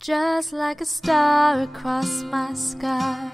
just like a star across my sky,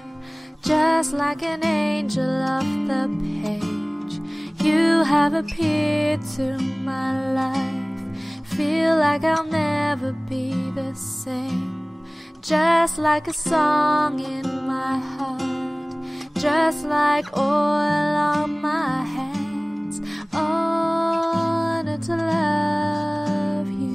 just like an angel off the page. You have appeared to my life, feel like I'll never be the same, just like a song in my heart, just like oil on my hands. Honor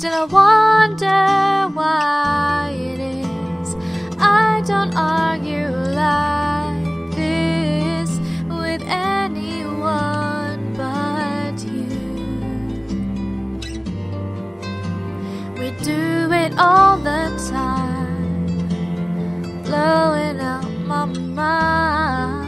Still, I wonder why it is I don't argue like this with anyone but you. We do it all the time, blowing out my mind.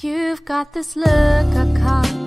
You've got this look I can't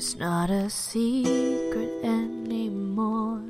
It's not a secret anymore.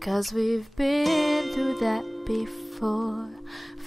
Cause we've been through that before.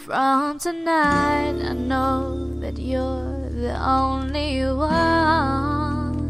From tonight, I know that you're the only one.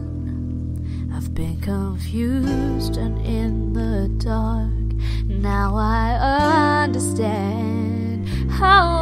I've been confused and in the dark. Now I understand how.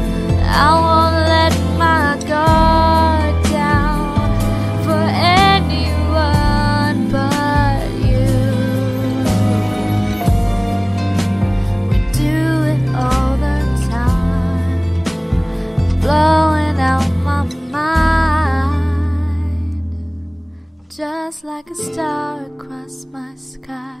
Just like a star across my sky,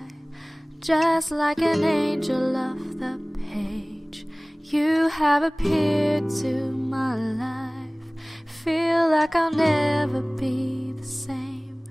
just like an angel off the page. You have appeared to my life, feel like I'll never be the same.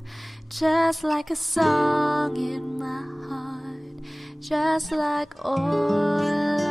Just like a song in my heart, just like oil